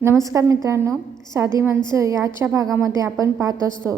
नमस्कार मित्रांनो साधी माणसं याच्या भागामध्ये आपण पाहत असतो.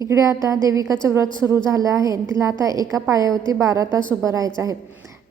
इकडे आता देविकाचं व्रत सुरू झालं आहे. तिला आता एका पायावरती बारा तास उभं राहायचं आहे.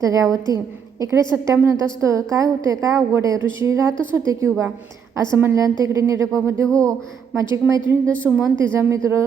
तर यावरती इकडे सत्या म्हणत असतो काय होते काय अवघड आहे? ऋषी राहतच होते की उभा? असं म्हणल्यानंतर इकडे निरोपामध्ये हो माझी एक मैत्रिणी सुमन. तिचा मित्र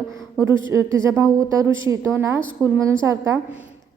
ऋष तिचा भाऊ होता ऋषी. तो ना स्कूलमधून सारखा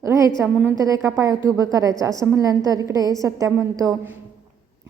राहायचा. म्हणून त्याला एका पायावरती उभं करायचं. असं म्हणल्यानंतर इकडे सत्या म्हणतो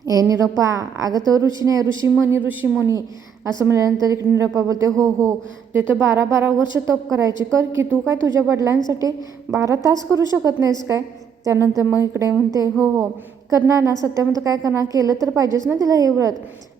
ए निरोपा अगं तो ऋषी नाही ऋषी मुनी ऋषी मुनी असं म्हणल्यानंतर एक निरोपा बोलते हो हो ते तर बारा बारा वर्ष तप करायचे. कर की तू काय तुझ्या वडिलांसाठी बारा तास करू शकत नाहीस काय? त्यानंतर मग इकडे म्हणते हो हो करणार ना सत्यामध्ये म्हणतं काय करणार? केलं तर पाहिजेच ना तिला हे व्रत.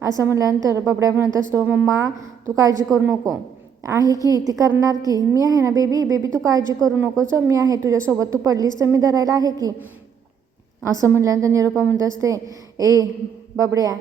असं म्हणल्यानंतर बबड्या म्हणत असतो मम्मा तू काळजी करू नको. आहे की ती करणार की? मी आहे ना बेबी बेबी तू काळजी करू नकोच मी आहे तुझ्यासोबत तू पडलीस तर मी धरायला आहे की? असं म्हटल्यानंतर निरूपा म्हणत असते ए बबड्या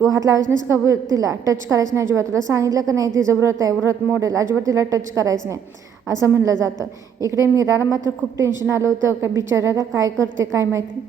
तू हात लावायचं नाहीस का तिला? टच करायचं नाही अजिबात. तुला सांगितलं का नाही? तिचं व्रत आहे व्रत मॉडेल अजिबात तिला टच करायचं नाही. असं म्हणलं जातं. इकडे मीराला मात्र खूप टेन्शन आलं होतं. का बिचाऱ्याला काय करते काय माहिती?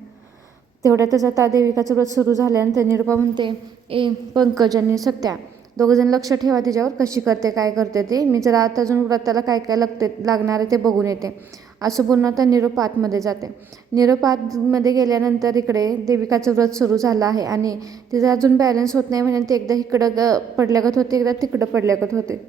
तेवढ्यातच आता देविकाचं व्रत सुरू झाल्यानंतर निरूपा म्हणते ए पंकज आणि सत्या दोघंजण लक्ष ठेवा तिच्यावर. कशी करते काय करते ते? मी जरा आता अजून व्रताला काय काय लागते लागणार आहे ते बघून येते. असं बोलून आता निरोप आतमध्ये जाते. निरोप आतमध्ये गेल्यानंतर इकडे देविकाचं व्रत सुरू झालं आहे आणि तिचं अजून बॅलन्स होत नाही म्हणजे ते एकदा इकडं ग पडल्यागत होते एकदा तिकडं पडल्यागत होते.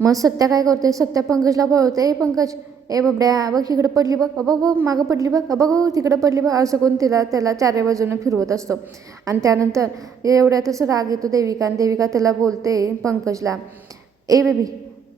मग सत्या काय करते? सत्या पंकजला बोलवते ए पंकज ए बबड्या बघ इकडं पडली बघ बघ बघ मागं पडली बघ बघ बघ तिकडं पडली बघ. असं करून तिला त्याला चारे बाजूनं फिरवत असतो. आणि त्यानंतर एवढ्यातच राग येतो देविका आणि देविका त्याला बोलते पंकजला ए बेबी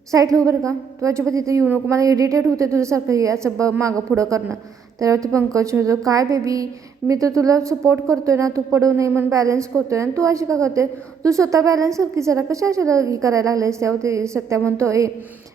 साईडला उभं का तू अजिबात इथे येऊ नको. मला इरिटेट होते तुझ्यासारखं हे असं ब मागं पुढं करणं. त्यावरती पंकज होतो काय बेबी मी तर तुला सपोर्ट करतो आहे ना. तू पडू नये म्हणून बॅलन्स करतो आहे आणि तू अशी का करते तू स्वतः बॅलन्स सारखी जरा. कशा अशा हे करायला लागलेस त्यावरती सत्या म्हणतो ए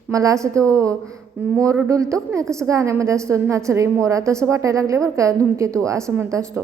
मला असं तो मोर डुलतो का नाही? कसं गाण्यामध्ये असतो नाचरे मोरा. तसं वाटायला लागले बरं का धुमकेतू असं म्हणत असतो.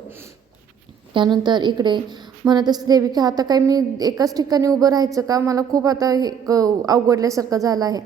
त्यानंतर इकडे म्हणत असते देवी की आता काय मी एकाच ठिकाणी उभं राहायचं का? मला खूप आता हे क अवघडल्यासारखं झालं आहे.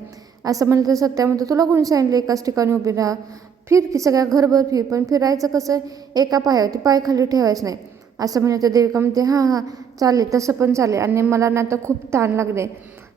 असं म्हणलं तर सत्या म्हणतो तुला कोणी सांगितलं एकाच ठिकाणी उभी राहा? फिर की सगळ्या घरभर फिर पण फिरायचं कसं? एका पायावरती पाय खाली ठेवायचं नाही. असं म्हणत तर देविका म्हणते हां हां चालेल तसं पण चालेल. आणि मला ना आता खूप ताण लागले.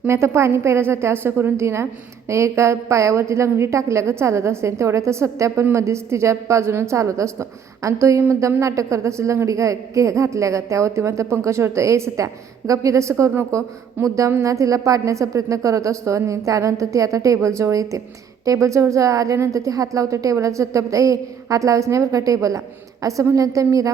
मी आता पाणी प्यायला जाते असं करून ती ना एका पायावरती लंगडी टाकल्या का चालत असते. तर सत्या पण मध्येच तिच्या बाजूनं चालत असतो. आणि तोही मुद्दाम नाटक करत असते लंगडी घा घे घातल्या का त्यावरती म्हणतं पंकज होतं ए सत्या गप्पी तसं करू नको. मुद्दाम ना तिला पाडण्याचा प्रयत्न करत असतो आणि त्यानंतर ती आता टेबलजवळ येते. टेबलजवळ जवळ आल्यानंतर ती हात लावते टेबलला सत्या ए हात लावायचं नाही बरं का टेबलला? असं म्हटल्यानंतर मीरा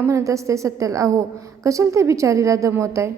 म्हणत असते सत्याला अहो कशाला ते बिचारीला दमवत आहे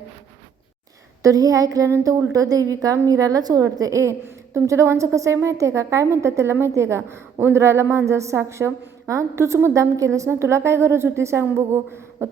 तर हे ऐकल्यानंतर उलटं देविका मीरालाच ओरडते. ए तुमच्या दोघांचं कसं आहे माहिती आहे का? काय म्हणतात त्याला माहिती आहे का? उंदराला मांजर साक्ष. हां तूच मुद्दाम केलंस ना? तुला काय गरज होती सांग बघू.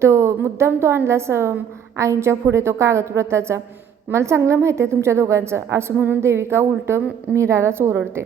तो मुद्दाम तो आणलास आईंच्या पुढे तो कागदप्रताचा मला चांगलं माहिती आहे तुमच्या दोघांचं असं म्हणून देविका उलटं मीरालाच ओरडते.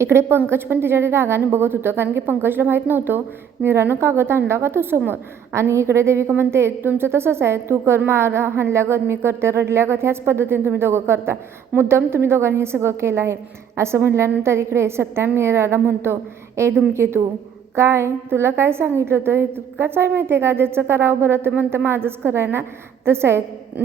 इकडे पंकज पण तिच्याकडे रागाने बघत होतं कारण की पंकजला माहीत नव्हतं मीरानं कागद आणला का तो समोर? आणि इकडे देविका म्हणते तुमचं तसंच आहे तू कर मार हाणल्यागत मी करते रडल्यागत ह्याच पद्धतीने तुम्ही दोघं करता. मुद्दाम तुम्ही दोघांनी हे सगळं केलं आहे. असं म्हटल्यानंतर इकडे सत्या मीराला म्हणतो ए धुमके तू काय? तुला काय सांगितलं होतं? हे तू कसं आहे माहिती आहे का? ज्याचं करावं बरं ते म्हणतं माझंच खरं आहे ना? तसं आहे.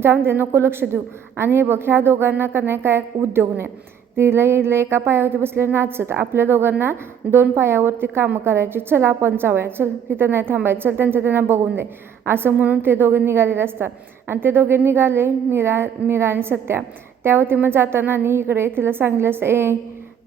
जाऊन दे नको लक्ष देऊ. आणि हे बघ ह्या दोघांना का नाही काय उद्योग नाही. तिला हिला एका पायावरती बसले नाचत. आपल्या दोघांना दोन पायावरती कामं करायची. चल आपण जाऊया. चल तिथं नाही थांबायचं. चल त्यांचं त्यांना बघून दे. असं म्हणून ते दोघे निघालेले असतात. आणि ते दोघे निघाले मीरा मीरा आणि सत्या. त्यावरती मग जाताना आणि इकडे तिला सांगितलं असतं ए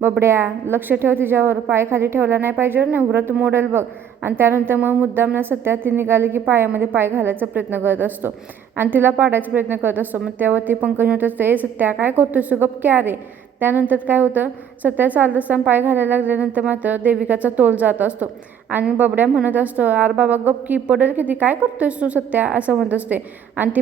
बबड्या लक्ष ठेव तिच्यावर. पाय खाली ठेवला नाही पाहिजे ना. व्रत मोडेल बघ. आणि त्यानंतर मग मुद्दाम ना सत्या ती निघाली की पायामध्ये पाय घालायचा प्रयत्न करत असतो. आणि तिला पाडायचा प्रयत्न करत असतो. मग त्यावरती पंकज म्हणत असतं ए सत्या काय करतोस तू गप क्या रे? त्यानंतर काय होतं सत्या चालत असताना पाय घालायला लागल्यानंतर मात्र देविकाचा तोल जात असतो. आणि बबड्या म्हणत असतो आर बाबा गप की पडेल किती? काय करतोयस तू सत्या? असं म्हणत असते. आणि ती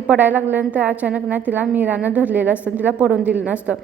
पडायला लागल्यानंतर अचानक ना तिला मीरानं धरलेलं असतं तिला पडून दिलं नसतं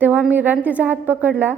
तेव्हा मीरानं तिचा हात पकडला.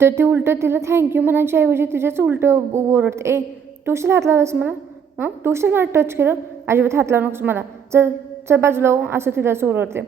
तर ती उलटं तिला थँक्यू म्हणायच्या ऐवजी तिच्याच उलटं ओरडते ए तू कशाला हात लावलास मला? हां? तू मला टच केलं? अजिबात हात लावू नकोस मला. चल चल बाजूला हो, असं तिलाच ओरडते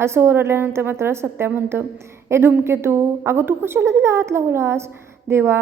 असं ओरडल्यानंतर मात्र सत्या म्हणतं ए धुमके तू अगं तू कशाला तिला हात लावलास? देवा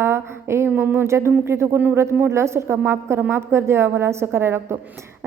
ए मग म्हणजे धूमकेतूकडून व्रत मोडलं असेल का? माफ कर माफ कर देवा मला असं करायला लागतो.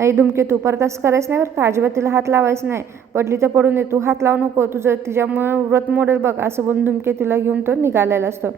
ए धूमकेतू परत असं करायचं नाही बरं का? अजिबात तिला हात लावायचं नाही. पडली तर पडून दे तू हात लावू नको. तुझं तिच्यामुळे व्रत मोडेल बघ. असं बोलून धूमकेतूला घेऊन तो निघालेला असतो.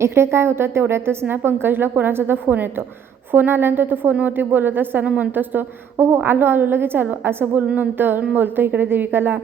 इकडे काय होतं तेवढ्यातच ना पंकजला कोणाचा तर फोन येतो. फोन आल्यानंतर तो फोनवरती बोलत असताना म्हणत असतो हो हो आलो आलो लगेच आलो. असं बोलून नंतर बोलतो इकडे देविकाला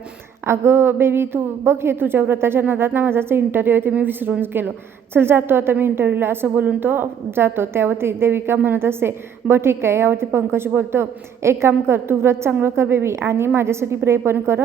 अगं बेबी तू बघ हे तुझ्या व्रताच्या नादात ना माझाच इंटरव्ह्यू आहे ते मी विसरून गेलो. चल जातो आता मी इंटरव्ह्यूला असं बोलून तो जातो. त्यावरती देविका म्हणत असते बरं ठीक आहे. यावरती पंकज बोलतो एक काम कर तू व्रत चांगलं कर बेबी आणि माझ्यासाठी प्रे पण कर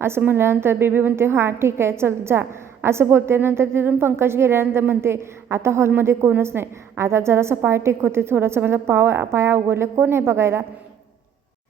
असं म्हणल्यानंतर बेबी म्हणते हां ठीक आहे चल जा. असं बोलते नंतर तिथून पंकज गेल्यानंतर म्हणते आता हॉलमध्ये कोणच नाही. आता जरासं पाय टेकवते थोडंसं माझा पाव पाय अवघडले कोण आहे बघायला?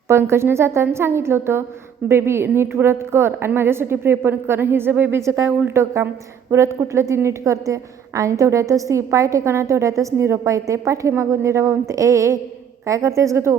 पंकजने जाताना सांगितलं होतं बेबी नीट व्रत कर आणि माझ्यासाठी प्रे पण कर. हिचं बेबीचं काय उलटं काम व्रत कुठलं ती नीट करते? आणि तेवढ्यातच ती पाय टेकणार तेवढ्यातच निरोपा येते. पाठीमागून निरोपा म्हणते ए ए काय करतेस ग तू?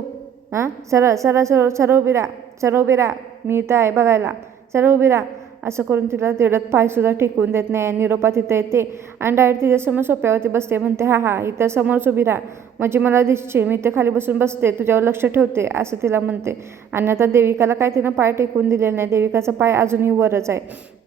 हां? सरळ सरळ सरळ सरळ उभी राहा सरळ उभी राहा. मी इथं आहे बघायला. सरळ उभी राहा. असं करून तिला तेवढ्यात पायसुद्धा टेकवून देत नाही. निरोपा तिथं येते आणि डायरेक्ट तिच्यासमोर सोप्यावरती बसते. म्हणते हा हा इथं समोरच उभी राहा. म्हणजे मला दिसते मी इथे खाली बसून बसते तुझ्यावर लक्ष ठेवते असं तिला म्हणते. आणि आता देविकाला काय तिनं पाय टेकवून दिलेला नाही. देविकाचा पाय अजूनही वरच आहे.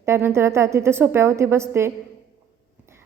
त्यानंतर आता तिथं सोप्यावरती बसते.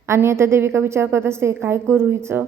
आणि आता देविका विचार करत असते काय करू हिचं?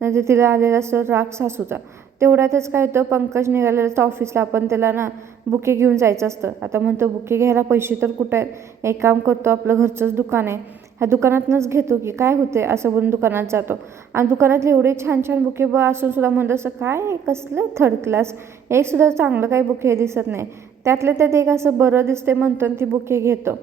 नाही तिला आलेला असतो राग सासूचा. तेवढ्यातच काय होतं पंकज निघालेलं असतं ऑफिसला आपण त्याला ना बुके घेऊन जायचं असतं. आता म्हणतो बुके घ्यायला पैसे तर कुठं आहेत? एक काम करतो आपलं घरचंच दुकान आहे. ह्या दुकानातनंच घेतो की काय होते असं बोलून दुकानात जातो. आणि दुकानातले एवढे छान छान बुके ब असून सुद्धा म्हणतो असं काय कसलं थर्ड क्लास एक सुद्धा चांगलं काही बुके दिसत नाही. त्यातल्या त्यात एक असं बरं दिसते म्हणतो आणि ती बुके घेतो.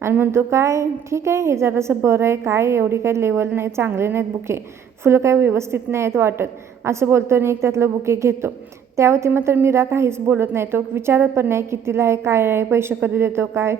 आणि म्हणतो काय? ठीक आहे हे जरासं बरं आहे. काय एवढी काही लेवल नाही. चांगले नाहीत बुके. फुलं काही व्यवस्थित नाही आहेत वाटत. असं बोलतो आणि एक त्यातलं बुके घेतो. त्यावरती मात्र मीरा काहीच बोलत नाही. तो विचारत पण नाही कितीला आहे काय आहे पैसे कधी देतो काय?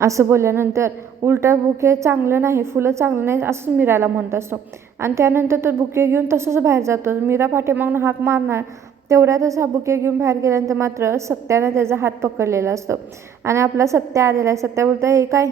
असं बोलल्यानंतर उलटा बुके चांगलं नाही फुलं चांगलं नाही असं मीराला म्हणत असतो. आणि त्यानंतर तो बुके घेऊन तसंच बाहेर जातो. मीरा पाठीमागून हाक मारणार तेवढ्यातच हा बुके घेऊन बाहेर गेल्यानंतर मात्र सत्यानं त्याचा हात पकडलेला असतो. आणि आपला सत्या आलेला आहे. सत्या बोलतो हे काय?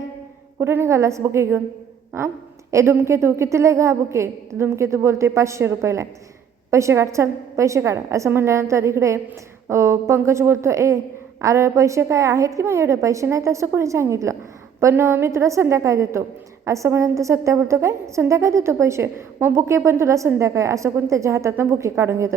कुठे निघालास बुके घेऊन? हां ए धूमकेतू कितीला आहे? ग बुके तर बोलते पाचशे रुपयाला. आहे पैसे काढ चल पैसे काढ. असं म्हणल्यानंतर इकडे पंकज बोलतो ए अरे पैसे काय आहेत की माझ्याकडे? पैसे नाहीत असं कोणी सांगितलं? पण मी तुला संध्याकाळ देतो. असं म्हणल्यानंतर सत्या बोलतो काय? संध्याकाळ देतो पैसे? मग बुके पण तुला संध्याकाळ. असं कोण त्याच्या हातातनं बुके काढून घेतो.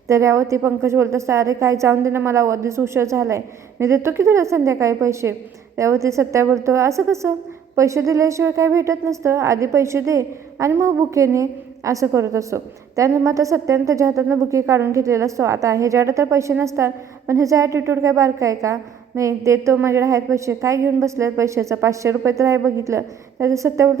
तर यावरती पंकज बोलत असतं अरे काय जाऊन दे ना मला आधीच उशीर झाला आहे मी देतो की तुला संध्याकाळी पैसे? त्यावरती सत्या बोलतो असं कसं? पैसे दिल्याशिवाय काय भेटत नसतं. आधी पैसे दे आणि मग बुकेने असं करत असतो. त्याने मग आता सत्यानं त्याच्या हातातनं बुके काढून घेतलेला असतो. आता ह्याच्याकडे तर पैसे नसतात पण ह्याचा ॲटिट्यूड काय बारका आहे का? नाही देतो माझ्याकडे आहेत पैसे. काय घेऊन बसले पैशाचं? पाचशे रुपये तर आहे बघितलं. त्याचं सत्यावर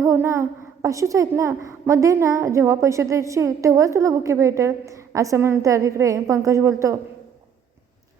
हो ना पाचशेच आहेत ना. मग दे ना जेव्हा पैसे देशील तेव्हाच तुला बुके भेटेल असं म्हणून त्या तिकडे पंकज बोलतो.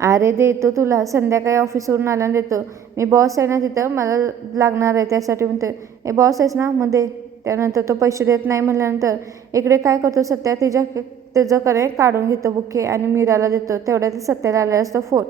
अरे देतो तुला संध्याकाळी ऑफिसवरून आल्यानं देतो. मी बॉस आहे ना तिथं मला लागणार आहे त्यासाठी म्हणते ए बॉस आहेस ना मग दे. त्यानंतर तो पैसे देत नाही म्हणल्यानंतर इकडे काय करतो सत्या तिच्या त्याचं करे काढून घेतो बुके आणि मीराला देतो. तेवढ्यात सत्याला आलेला असतो फोन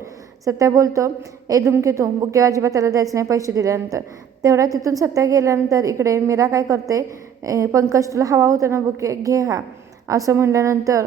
सत्या बोलतो ए दुमके तू बुके अजिबात त्याला द्यायचं नाही पैसे दिल्यानंतर. तेवढ्या तिथून सत्या गेल्यानंतर इकडे मीरा काय करते? पंकज तुला हवा होता ना बुके घे हा. असं म्हणल्यानंतर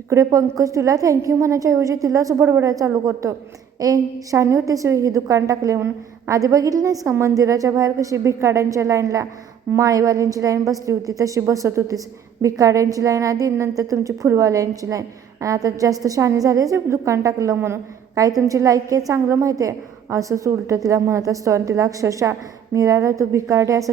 इकडे पंकज तिला थँक्यू म्हणायच्या ऐवजी तिलाच बडबडायला चालू करतो. ए शानी होतीस हे दुकान टाकले म्हणून. आधी बघितली नाहीस का मंदिराच्या बाहेर कशी भिकाड्यांच्या लाईनला माळीवाल्यांची लाईन बसली होती? तशी बसत होतीस. भिकाड्यांची लाईन आधी नंतर तुमची फुलवाल्यांची लाईन. आणि आता जास्त शहाणी झालीच दुकान टाकलं म्हणून. काही तुमची लाईक आहे चांगलं माहिती आहे. असंच उलटं तिला म्हणत असतो आणि तिला अक्षरशः मिराला तो भिकारडे असा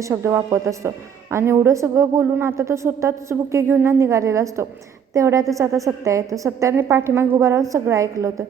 शब्द वापरत असतो. आणि एवढं सगळं बोलून आता तो स्वतःच बुके घेऊन निघालेला असतो. तेवढ्यातच आता सत्या येतो. सत्याने पाठीमागे उभा राहून सगळं ऐकलं होतं.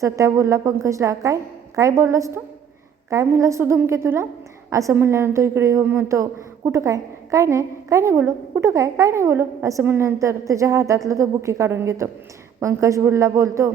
सत्या बोलला पंकजला काय? काय बोललास तू? काय म्हणलास तू धुमके तुला? असं म्हणल्यानंतर इकडे येऊन म्हणतो कुठं काय? काय नाही काय नाही बोलो कुठं काय? काय नाही बोलो असं म्हणल्यानंतर त्याच्या हातातलं तो बुके काढून घेतो. पंकज बोलला बोलतो.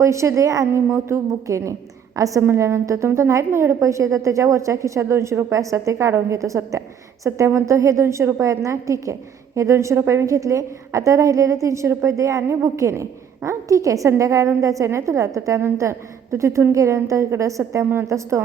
पैसे दे आणि मग तू बुके ने. असं म्हणल्यानंतर तो म्हणतो नाहीत माझ्याकडे पैसे तर त्याच्या वरच्या खिशात दोनशे रुपये असतात ते काढून घेतो सत्या. सत्या म्हणतो हे दोनशे रुपये आहेत ना? ठीक आहे. हे दोनशे रुपये मी घेतले. आता राहिलेले तीनशे रुपये दे आणि बुकेने हां ठीक आहे. संध्याकाळी आणून द्यायचं आहे ना तुला? तर त्यानंतर तू तिथून गेल्यानंतर इकडं सत्या म्हणत असतो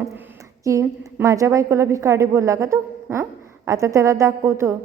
की माझ्या बायकोला भिकाडी बोलला का तो? हां आता त्याला दाखवतो.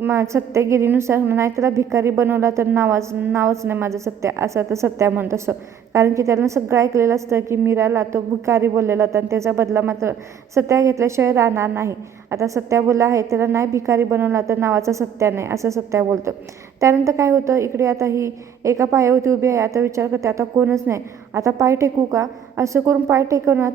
मा सत्यागिरीनुसार नाही त्याला भिकारी बनवला तर नावाच नावच नाही माझं सत्या. असं तर सत्या म्हणत असं. कारण की त्यानं सगळं ऐकलेलं असतं की मीराला तो भिकारी बोललेला होता आणि त्याचा बदला मात्र सत्या घेतल्याशिवाय राहणार नाही. आता सत्या बोलला आहे त्याला नाही भिकारी बनवला तर नावाचा सत्या नाही असं सत्या बोलतं. त्यानंतर काय होतं? इकडे आता ही एका पायावरती उभी आहे. आता विचार करते आता कोणच नाही. आता पाय टेकू का? असं करून पाय टेकवणार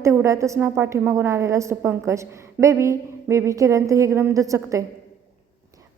तेवढ्यातच ना पाठीमागून आलेला असतो पंकज. बेबी बेबी केल्यानंतर हे एकदम दचकते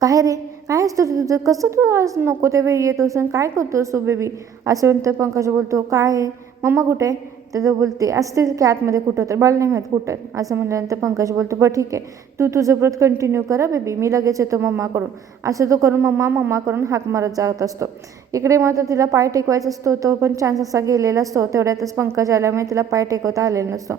काय रे? काय असतं तुझं? कसं तू आज नको ते वेळी येतोस आणि काय करतो असो बेबी? असं म्हणतं पंकज बोलतो काय आहे? मम्मा कुठे आहे? तर बोलते असतील की आतमध्ये कुठं तर मला नाही माहीत कुठं असं म्हणल्यानंतर पंकज बोलतो बरं ठीक आहे. तू तुझं व्रत कंटिन्यू करा बेबी. मी लगेच येतो मम्माकडून. असं तो करून मम्मा मम्माकडून हाक मारत जात असतो. इकडे मात्र तिला पाय टेकवायचा असतो तो पण चान्स असा गेलेला असतो. तेवढ्यातच पंकज आल्यामुळे तिला पाय टेकवता आलेला नसतो.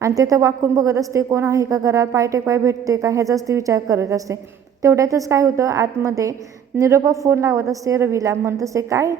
आणि ते तर वाकून बघत असते कोण आहे का घरात? पाय टेकवाय भेटते का? ह्याचाच ती विचार करत असते. तेवढ्यातच काय होतं? आतमध्ये निरोपा फोन लावत असते रवीला म्हणत असते काय?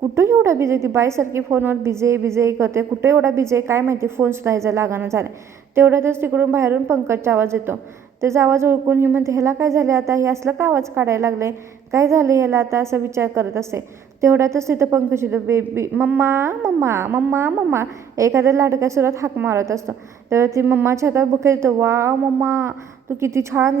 कुठं एवढा बिझी ती बाईसारखी फोनवर बिझे बिझे करते. कुठं एवढा बिझी आहे? काय माहिती? फोन सुद्धा ह्याचा लागाना झाला तेवढ्यातच तिकडून बाहेरून पंकजचा आवाज येतो. त्याचा आवाज ओळखून ही म्हणते ह्याला काय झाले आता? हे असलं का आवाज काढायला लागले काय झालं ह्याला आता असा विचार करत असते. तेवढ्यातच तिथं पंकज येतो baby mamma mamma mamma mamma. एखाद्या लाडक्या सुरात हाक मारत असतो. तर ती मम्माच्या हातात बुके येतो वा मम्मा तू किती छान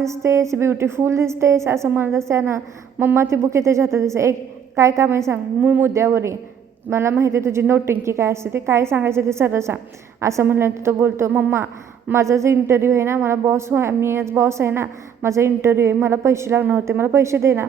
दिसतेस ब्युटिफुल दिसतेस असं म्हणत असताना मम्मा ती बुके त्याच्या हातात दिसते एक काय काम आहे सांग मूळ मुद्द्यावर ये. मला माहिती आहे तुझी नोटिंकी काय असते ते काय सांगायचं ते सरळ सांग. असं म्हणल्यानंतर तो बोलतो मम्मा माझा जो इंटरव्ह्यू आहे ना मला बॉस हो मी आज बॉस आहे ना माझा इंटरव्ह्यू आहे मला पैसे लागणार होते मला पैसे दे ना.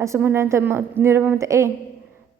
असं म्हटल्यानंतर मग निरभा म्हणते ए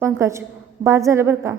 पंकज बाद झालं बरं का?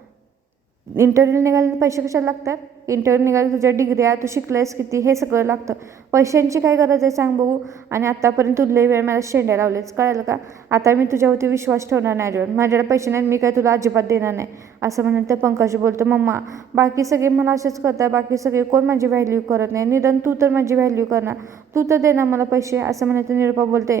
इंटरव्ह्यू निघाले पैसे कशाला लागतात? इंटरव्ह्यू निघाले तुझ्या डिग्र्या तू शिकलंयस किती? हे सगळं लागतं. पैशांची काय गरज आहे सांग बघू. आणि आत्तापर्यंत तू लई वेळ मला शेंड्या लावलेच कळलं का? आता मी तुझ्यावरती विश्वास ठेवणार नाही अजिबात. माझ्याकडे पैसे नाहीत मी काय तुला अजिबात देणार नाही. असं म्हणून त्या पंकज बोलतो मम्मा बाकी सगळे मला असेच करतात बाकी सगळे कोण माझी व्हॅल्यू करत नाही? निदान तू तर माझी व्हॅल्यू करणार. तू तर दे ना मला पैसे. असं म्हणायचं निरुपा बोलते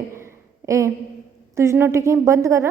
ए तुझी नोटिकी बंद कर.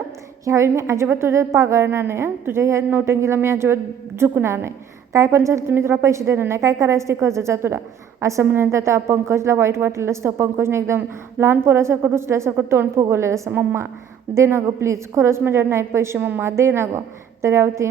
ह्यावेळी मी अजिबात तुझं पागळणार नाही तुझ्या ह्या नोटंकीला मी अजिबात झुकणार नाही. काय पण झालं तर मी तुला पैसे देणार नाही. काय करायचं ते कर्जाचा तुला. असं म्हणून आता पंकजला वाईट वाटलेलं असतं. पंकजने एकदम लहान पोरासारखं रुचल्यासारखं तोंड फुगवलेलं असतं. मम्मा दे ना गं प्लीज खरंच म्हणजे नाहीत पैसे मम्मा. दे ना गं. तर यावरती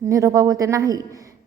निरोपा बोलते नाही.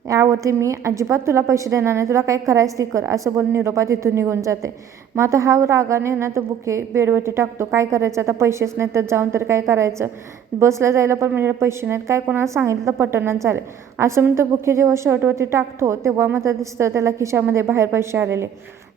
यावरती मी अजिबात तुला पैसे देणार नाही तुला काय करायचं ते कर असं बोलून निरोपा तिथून निघून जाते. मग आता हा रागाने ना तो बुके बेडवरती टाकतो. काय करायचं? आता पैसेच नाही तर जाऊन तर काय करायचं? बसला जायला पण म्हणजे पैसे नाहीत. काय कोणाला सांगितलं तर पटणं चालेल असं म्हणून तो बुके जेव्हा शर्टवरती टाकतो तेव्हा मात्र दिसतं त्याला खिशामध्ये बाहेर पैसे आलेले.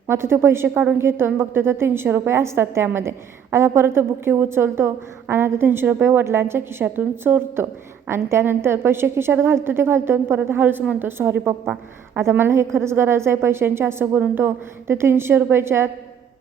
मग आता तो पैसे काढून घेतो आणि बघतो तर तीनशे रुपये असतात त्यामध्ये. आता परत तो बुके उचलतो आणि आता तीनशे रुपये वडिलांच्या खिशातून चोरतो. आणि त्यानंतर पैसे खिशात घालतो ते घालतो आणि परत हळूच म्हणतो सॉरी पप्पा आता मला हे खरंच गरज आहे पैशांची असं बोलून तो ते तीनशे रुपयाच्या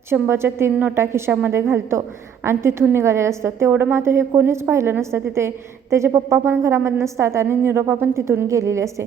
शंभरच्या तीन नोटा खिशामध्ये घालतो आणि तिथून निघालेलं असतं. तेवढं मात्र हे कोणीच पाहिलं नसतं तिथे. त्याचे पप्पा पण घरामध्ये नसतात आणि निरोपा पण तिथून गेलेली असते.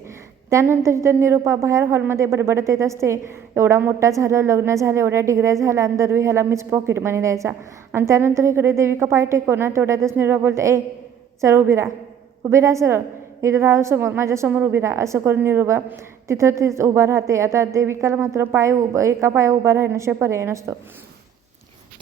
त्यानंतर तिथं निरोपा बाहेर हॉलमध्ये बडबडत येत असते. एवढा मोठा झालं लग्न झालं एवढ्या डिग्र्या झाल्या आणि दरवी ह्याला मीच पॉकेट मनी द्यायचा. आणि त्यानंतर इकडे देविका पाय टेकवणार तेवढ्यातच निरोपा बोलते ए चल उभी राहा. उभी राहा सरळ. इथं राहा समोर. माझ्यासमोर उभी राहा. असं करून निरोबा तिथं तीच उभा राहते. आता देविकाला मात्र पाय उभं एका पाया उभा राहण्याशिवाय पर्याय नसतो.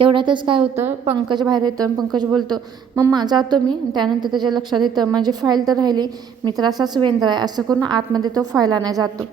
तेवढ्यातच काय होतं? पंकज बाहेर येतो आणि पंकज बोलतो मम्मा जातो मी. त्यानंतर त्याच्या लक्षात येतं माझी फाईल तर राहिली. मी तर असाच वेंद्र आहे. असं करून आतमध्ये तो फाईल आणायला जातो.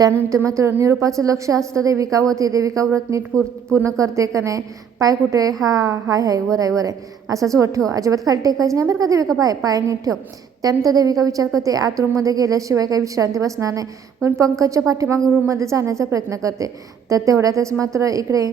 त्यानंतर मात्र निरूपाचं लक्ष असतं देविकावरती देविका व्रत नीट पूर पूर्ण करते का नाही? पाय कुठे? हा हाय हाय वर आहे वर आहे. असाच वर ठेव अजिबात खाली टेकायचं नाही बरं का देविका पाय पाय नीट ठेव. त्यानंतर देविका विचार करते आत रूममध्ये गेल्याशिवाय काही विश्रांती बसणार नाही. पण पंकजच्या पाठीमाग रूममध्ये जाण्याचा प्रयत्न करते. तर तेवढ्यातच मात्र इकडे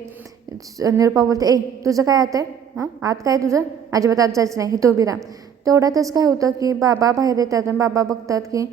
निरूपा बोलते ए तुझं काय आत आहे? हां? आत काय तुझं? अजिबात आत जायचं नाही. इथं उभी राहा. तेवढ्यातच काय होतं की बाबा बाहेर येतात आणि बाबा बघतात की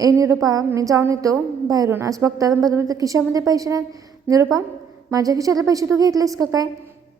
ए निरूपा मी जाऊन येतो बाहेरून. असं बघतात बघतात खिशामध्ये पैसे नाही. निरूपा माझ्या खिशातले पैसे तू घेतलेस का काय?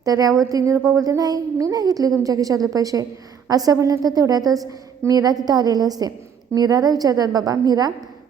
तर यावरती निरूपा बोलते नाही मी नाही घेतले तुमच्या खिशातले पैसे. असं म्हणलं तर तेवढ्यातच मीरा तिथं आलेली असते. मीराला विचारतात बाबा मीरा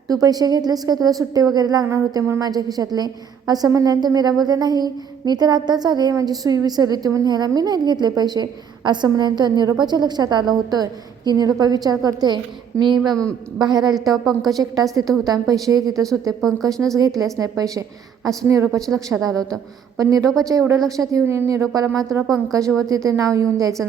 तू पैसे घेतलेस का? तुला सुट्टे वगैरे लागणार होते म्हणून माझ्या खिशातले. असं म्हणल्यानंतर मीरा बोलते नाही मी तर आत्ताच आले म्हणजे सुई विसरली होती म्हणून ह्याला मी नाहीत घेतले पैसे. असं म्हणल्यानंतर निरोपाच्या लक्षात आलं होतं की निरोपा विचार करते मी बाहेर आले तेव्हा पंकज एकटाच तिथं होता आणि पैसेही तिथंच होते. पंकजनंच घेतलेच नाही पैसे. असं निरोपाच्या लक्षात आलं होतं. पण निरोपाच्या एवढं लक्षात येऊन निरोपाला मात्र पंकजवर तिथे नाव येऊन द्यायचं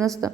नसतं.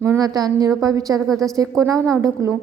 म्हणून आता निरोपा विचार करत असते कोणावर नाव ढकलू?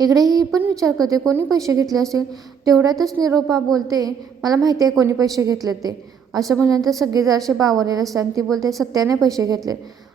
इकडे ही पण विचार करते. कोणी पैसे घेतले असतील? तेवढ्यातच निरोपा बोलते मला माहिती आहे कोणी पैसे घेतले ते. असं म्हणल्यानंतर सगळे जरासे बावरलेले असतात आणि ती बोलते सत्याने पैसे घेतले.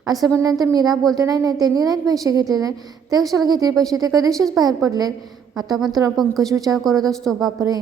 असं म्हणल्यानंतर मीरा बोलते नाही नाही त्यांनी नाहीत पैसे घेतलेले. ते कशाला घेतले पैसे? ते कधीशीच बाहेर पडले आता मात्र पंकज विचार करत असतो. बापरे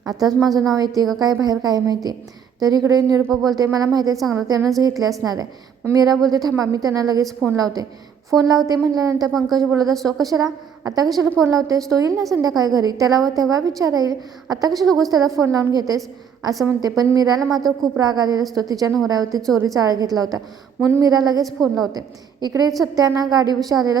आताच माझं नाव येते का? काय बाहेर काय माहिती? तर इकडे निरुपा बोलते मला माहिती आहे चांगलं त्यानंच घेतले असणार आहे. मग मीरा बोलते थांबा मी त्यांना लगेच फोन लावते. फोन लावते म्हटल्यानंतर पंकज बोलत असतो कशाला? आता कशाला फोन लावतेस? तो येईल ना संध्याकाळी घरी? त्याला व तेव्हा विचार येईल. आता कशाला उगाच त्याला फोन लावून घेतेस? असं म्हणते. पण मीराला मात्र खूप राग आलेला असतो. तिच्या नवऱ्यावरती चोरीचा आळ घेतला होता. म्हणून मीरा लगेच फोन लावते. इकडे सत्याना गाडीविषयी आलेला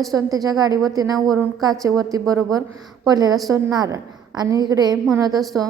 असतो आणि त्याच्या गाडीवरती ना वरून काचेवरती बरोबर पडलेला असतो नारळ. आणि इकडे म्हणत असतो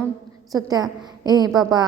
सत्या ए बाबा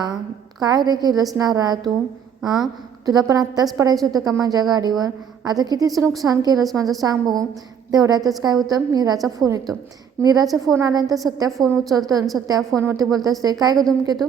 काय रे केलंस नारळ तू? हां तुला पण आत्ताच पडायचं होतं का माझ्या गाडीवर? आता कितीच नुकसान केलंस माझं सांग बघू. तेवढ्यातच काय होतं? मीराचा फोन येतो. मीराचा फोन आल्यानंतर सत्या फोन उचलतो आणि सत्या फोनवरती बोलत असते काय ग धुमके तू?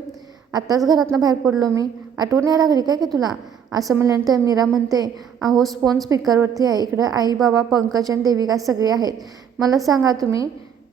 आत्ताच घरातनं बाहेर पडलो मी. आठवण यायला लागली काय की तुला? असं म्हणल्यानंतर मीरा म्हणते अहो फोन स्पीकरवरती आहे. इकडं आई बाबा पंकज आणि देविका सगळे आहेत. मला सांगा तुम्ही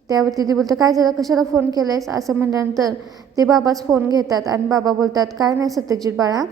त्यावरती ती बोलतं काय झालं? कशाला फोन केलायस? असं म्हणल्यानंतर ते बाबाच फोन घेतात आणि बाबा बोलतात काय नाही सत्यजित बाळा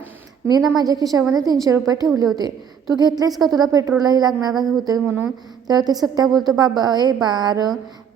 मी ना माझ्या खिशामध्ये तीनशे रुपये ठेवले होते. तू घेतलेस का तुला पेट्रोलही लागणार होते म्हणून? तर ते सत्या बोलतो बाबा ए बार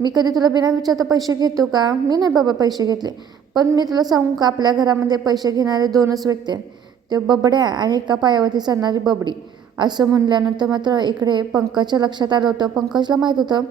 मी कधी तुला बिना विचारता पैसे घेतो का? मी नाही बाबा पैसे घेतले पण मी तुला सांगू का आपल्या घरामध्ये पैसे घेणारे दोनच व्यक्ती आहेत. ते बबड्या आणि एका पायावरती चालणारी बबडी. असं म्हणल्यानंतर मात्र इकडे पंकजच्या लक्षात आलं होतं. पंकजला माहीत होतं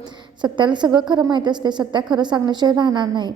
सत्याला सगळं खरं माहीत असते. सत्या खरं सांगण्याशिवाय राहणार नाही.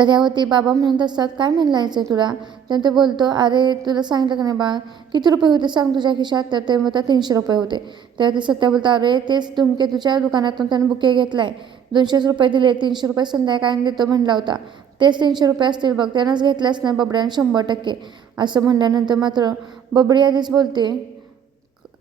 तर यावरती बाबा म्हणत असतात काय म्हणलायचं आहे तुला? तर ते बोलतो अरे तुला सांगितलं का नाही बा? किती रुपये होते सांग तुझ्या खिशात? तर ते म्हणतात तीनशे रुपये होते. तर ते सत्या बोलतात अरे तेच तुमके तुझ्या दुकानातून त्यानं बुके घेतला आहे दोनशेच रुपये दिले तीनशे रुपये संध्याकाळी देतो म्हणला होता. तेच तीनशे रुपये असतील बघ त्यानंच घेतल्यास नाही बबड्यानं शंभर टक्के. असं म्हणल्यानंतर मात्र बबडी आधीच बोलते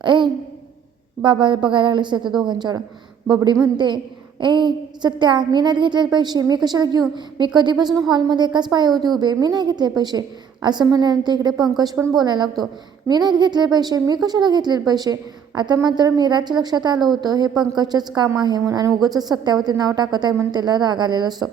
ए बाबा बघायला लागले असते त्या दोघांच्याकडं बबडी म्हणते ए सत्या मी नाही घेतलेले पैसे. मी कशाला घेऊ? मी कधीपासून हॉलमध्ये एकाच पायावरती उभे मी नाही घेतले पैसे. असं म्हणल्यानंतर इकडे पंकज पण बोलायला लागतो. मी नाहीत घेतले पैसे. मी कशाला घेतलेले पैसे? आता मात्र मीराच्या लक्षात आलं होतं हे पंकजचंच काम आहे म्हणून आणि उगंच सत्यावरती नाव टाकत आहे म्हणून त्याला राग आलेला असतो.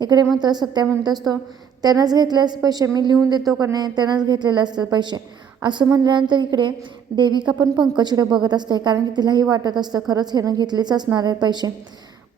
इकडे मात्र सत्या म्हणत असतो त्यांनाच घेतलेच पैसे. मी लिहून देतो का नाही? त्यांनाच घेतलेले असतात पैसे. असं म्हणल्यानंतर इकडे देविका पण पंकजकडे बघत असते कारण की तिलाही वाटत असतं खरंच हेनं घेतलेच असणार आहे पैसे.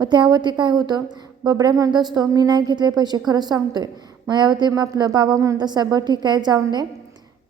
मग त्यावरती काय होतं? बबड्या म्हणत असतो मी नाही घेतले पैसे खरंच सांगतो आहे मग यावरती मग आपलं बाबा म्हणत असतात बरं ठीक आहे जाऊन दे.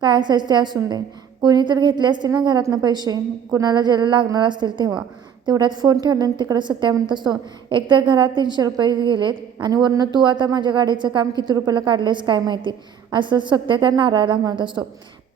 काय असायचं ते असून दे. कोणी तर घेतले असतील ना घरातनं पैसे? कोणाला ज्याला लागणार असतील तेव्हा. तेवढ्यात फोन ठेवला आणि तिकडे सत्या म्हणत असतो एकतर घरात तीनशे रुपये गेलेत आणि वरनं तू आता माझ्या गाडीचं काम किती रुपयाला काढलेस काय माहिती? असं सत्य त्या नारळाला म्हणत असतो.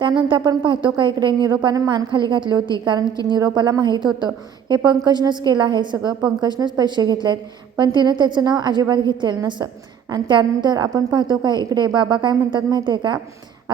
त्यानंतर आपण पाहतो का इकडे निरोपाने मान खाली घातली होती कारण की निरोपाला माहीत होतं हे पंकजनंच केलं आहे सगळं पंकजनंच पैसे घेतले आहेत पण तिनं त्याचं नाव अजिबात घेतलेलं नसतं. आणि त्यानंतर आपण पाहतो काय इकडे बाबा काय म्हणतात माहिती आहे का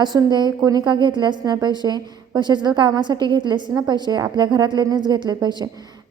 असून दे कोणी का घेतले असते ना पैसे कशाच तर कामासाठी घेतले असते ना पैसे आपल्या घरातल्यानेच घेतले पैसे.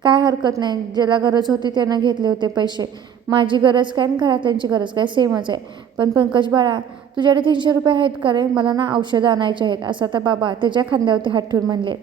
काय हरकत नाही ज्याला गरज होती त्यानं घेतले होते पैसे. माझी गरज काय आणि घरातल्यांची गरज काय सेमच आहे. पण पंकज बाळा तुझ्याकडे तीनशे रुपये आहेत का रे? मला ना औषधं आणायचे आहेत. असं आता बाबा त्याच्या खांद्यावरती हात ठेवून म्हणले.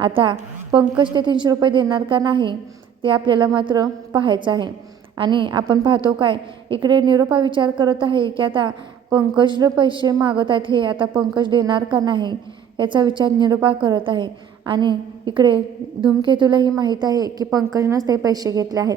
आता पंकज ते तीनशे रुपये देणार का नाही ते आपल्याला मात्र पाहायचं आहे. आणि आपण पाहतो काय इकडे निरोपा विचार करत आहे की आता पंकजला पैसे मागत आहेत हे आता पंकज देणार का नाही याचा विचार निरोपा करत आहे. आणि इकडे धूमकेतूलाही माहीत आहे की पंकजनंच ते पैसे घेतले आहेत.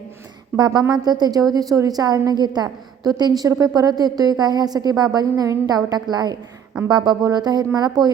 बाबा मात्र त्याच्यावरती चोरीचा आळ न घेता तो तीनशे रुपये परत देतोय का ह्यासाठी बाबांनी नवीन डाव टाकला आहे. बाबा बोलत आहेत मला पो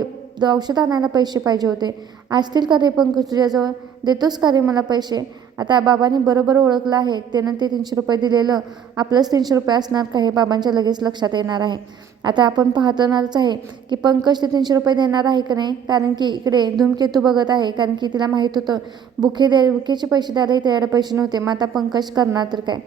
औषध आणायला पैसे पाहिजे होते. असतील का रे पंकज तुझ्याजवळ? देतोस का रे मला पैसे? आता बाबांनी बरोबर ओळखलं आहे. त्यानं ते तीनशे रुपये दिलेलं आपलंच तीनशे रुपये असणार का हे बाबांच्या लगेच लक्षात येणार आहे. आता आपण पाहतणारच आहे की पंकज ते तीनशे रुपये देणार आहे का नाही? कारण की इकडे धूमकेतू बघत आहे कारण की तिला माहीत होतं बुके द्या बुकेचे पैसे द्यायला त्याच्याकडे पैसे नव्हते. मग आता पंकज करणार तर काय?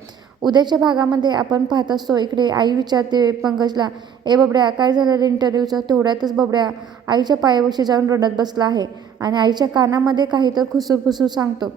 उद्याच्या भागामध्ये आपण पाहत असतो इकडे आई विचारते पंकजला ए बबड्या काय झालं रे इंटरव्ह्यूचं तेवढ्यातच बबड्या आईच्या पायापाशी जाऊन रडत बसला आहे आणि आईच्या कानामध्ये काही तर खुसूर खुसूर सांगतो.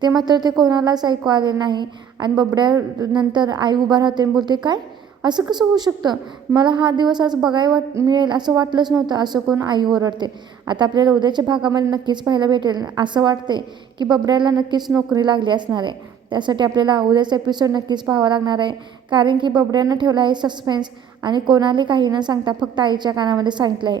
ते मात्र ते कोणालाच ऐकू आले नाही आणि बबड्या नंतर आई उभा राहते आणि बोलते काय? असं कसं होऊ शकतं? मला हा दिवस आज बघाय वाट मिळेल असं वाटलंच नव्हतं. असं कोण आई ओरडते. आता आपल्याला उद्याच्या भागामध्ये नक्कीच पाहायला भेटेल. असं वाटते की बबड्याला नक्कीच नोकरी लागली असणार आहे. त्यासाठी आपल्याला उद्याचा एपिसोड नक्कीच पाहावा लागणार आहे. कारण की बबड्यानं ठेवला आहे सस्पेन्स आणि कोणाला काही न सांगता फक्त आईच्या कानामध्ये सांगितलं आहे.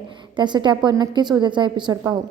त्यासाठी आपण नक्कीच उद्याचा एपिसोड पाहू.